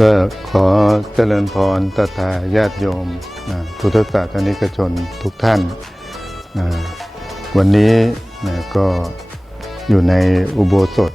ก็ขอเจริญพรตถาญาติโยมพุทธศาสนิกชนทุกท่าน วันนี้ก็อยู่ในอุโบสถ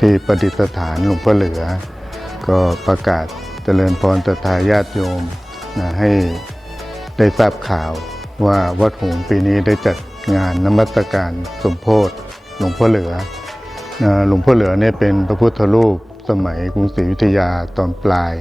ที่ประดิษฐานหลวงพ่อเหลือ ก็ประกาศเจริญพรตถาญาติโยมให้ได้ทราบข่าวว่าวัดหงปีนี้ได้จัดงานนมัสการสมโพธิหลวงพ่อเหลือหลวงพ่อเหลือเนี่ยเป็นพระพุทธรูป สมัยกรุงศรีอยุธยาตอนปลาย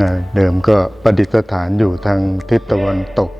นะเดิมก็ประดิษฐานอยู่ทางทิศตะวันตก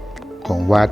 ของวัด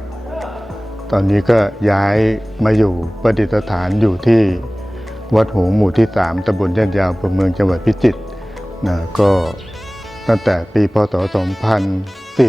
ตอนนี้ก็ย้ายมาอยู่ประดิษฐานอยู่ที่วัดหงหมู่ที่ 3ตำบลย่านยาวอำเภอเมืองจังหวัดพิจิตรนะก็ตั้งแต่ปีพศ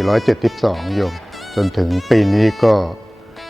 2472 โยม จนถึงปีนี้ก็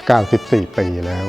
94 ปีแล้ว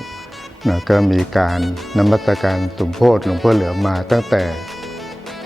นะก็มีการนมัสการสมโพธิหลวงพ่อเหลือมาตั้งแต่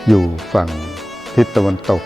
อยู่ฝั่งทิศตะวันตก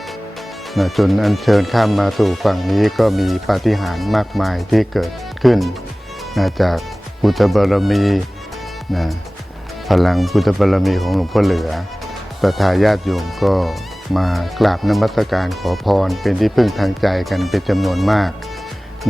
นะจนอัญเชิญข้ามมาสู่ฝั่งนี้ก็มีปาฏิหาริย์มากมายที่เกิดขึ้นนะจากพุทธบารมีนะพลังพุทธบารมีของหลวงพ่อเหลือประทาญาติโยมก็มากราบนมัสการขอพรเป็นที่พึ่งทางใจกันเป็นจำนวนมาก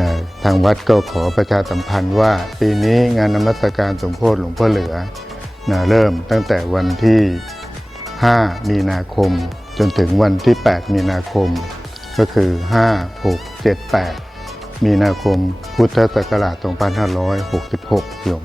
นะทางวัดก็ขอประชาสัมพันธ์ว่า ปีนี้งานนมัสการสมโพธิหลวงพ่อเหลือนะเริ่มตั้งแต่วันที่ 5 มีนาคม จนถึงวันที่ 8 มีนาคม ก็คือ 5 6 7 8 มีนาคมพุทธศักราช 2566 โยม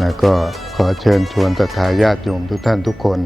นะก็ขอเชิญชวนศรัทธาญาติโยมทุกท่านทุกคน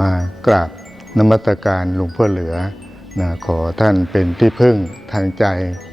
มากราบนมัสการหลวงพ่อเหลือนะขอท่านเป็นที่พึ่งทางใจ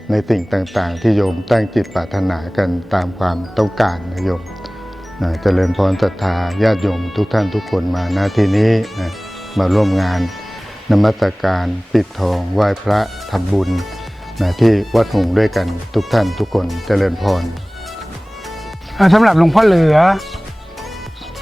ในสิ่งต่างๆ ที่โยมตั้งจิตปรารถนากันตามความต้องการนะโยม เจริญพรศรัทธาญาติโยมทุกท่านทุกคนมาณที่นี้นะมาร่วมงานนมัสการปิดทองไหว้พระทำบุญนะที่วัดหงด้วยกันทุกท่านทุกคนเจริญพรสำหรับหลวงพ่อเหลือ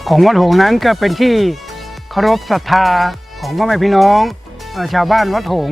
ของวัดหงนั้นก็เป็นที่เคารพศรัทธาของพ่อแม่พี่น้องชาวบ้านวัดหง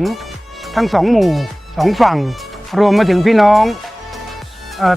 ทั้งสองหมู่สองฝั่ง รวมมาถึงพี่น้อง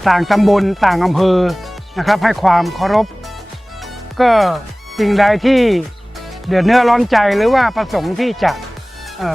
ต่างตำบลต่างอำเภอ นะครับให้ความเคารพ ก็สิ่งใดที่เดือดเนื้อร้อนใจหรือว่าประสงค์ที่จะ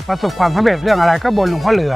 ประสบความสำเร็จเรื่องอะไรก็บนหลวงพ่อเหลือ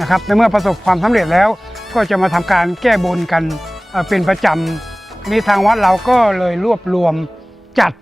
นะครับในเมื่อประสบความสำเร็จแล้วก็จะมาทำการแก้บนกันเป็นประจำทีนี้ทางวัดเราก็เลยรวบรวมจัด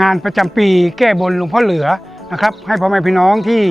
งานประจำปี แก้บนหลวงพ่อเหลือนะครับ ให้พ่อแม่พี่น้องที่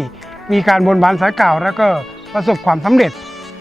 มีการบนบานสายเก่าแล้วก็ประสบความสำเร็จ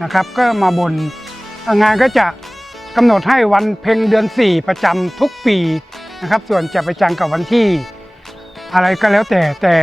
นะครับ ก็มาบนงานก็จะ กำหนดให้วันเพ็งเดือน 4 ประจำทุกปีนะครับ ส่วนจะไปจังกับวันที่อะไรก็แล้วแต่แต่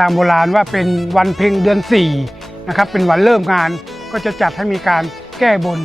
ตามโบราณว่าเป็นวันเพ็งเดือน4นะครับเป็นวันเริ่มงานก็จะจัดให้มีการแก้บน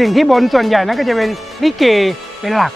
สิ่งที่บนส่วนใหญ่นั้นก็จะเป็นลิเกเป็นหลัก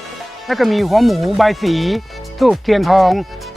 แล้วก็มีหัวหมูใบสีทูบเทียนทอง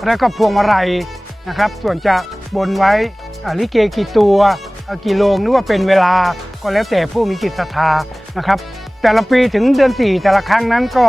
แล้วก็พวงมาลัยนะครับ ส่วนจะบนไว้ลิเกกี่ตัวกี่โรงหรือว่าเป็นเวลาก็แล้วแต่ผู้มีจิตศรัทธานะครับ แต่ละปีถึงเดือน 4 แต่ละครั้งนั้นก็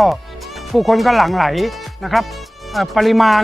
ผู้คนก็หลั่งไหลนะครับปริมาณ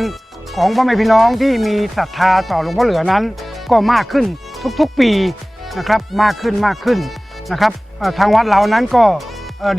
ของพ่อแม่พี่น้องที่มีศรัทธาต่อหลวงพ่อเหลือนั้น ก็มากขึ้นทุกๆปีนะครับมากขึ้นมากขึ้นนะครับทางวัดเรานั้นก็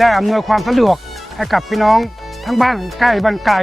ได้อำนวยความสะดวกให้กับพี่น้องทั้งบ้านใกล้บ้านไกล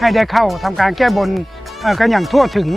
ให้ได้เข้าทำการแก้บนกันอย่างทั่วถึง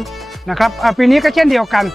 นะครับปีนี้ก็เช่นเดียวกัน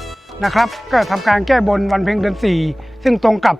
นะครับ ก็ทำการแก้บนวันเพ็ญเดือน 4 ซึ่งตรงกับ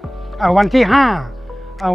วันที่ 5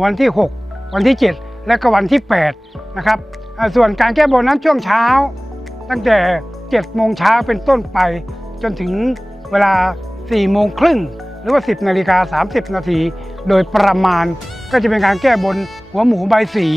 วันที่ 6 วันที่ 7 และก็วันที่ 8 นะครับส่วนการแก้บนนั้นช่วงเช้า ตั้งแต่7โมงเช้าเป็นต้นไป จนถึงเวลา 4 โมงครึ่ง หรือว่า 10นาฬิกา30 นาทีโดยประมาณก็จะเป็นการแก้บนหัวหมูใบสี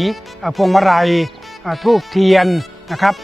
พวงมาลัยทูบเทียนนะครับ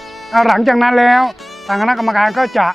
หลังจากนั้นแล้วทางคณะกรรมการก็จะ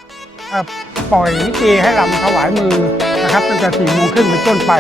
ปล่อยลิเกให้ลำถวายมือนะครับตั้งแต่4โมงครึ่งเป็นต้นไป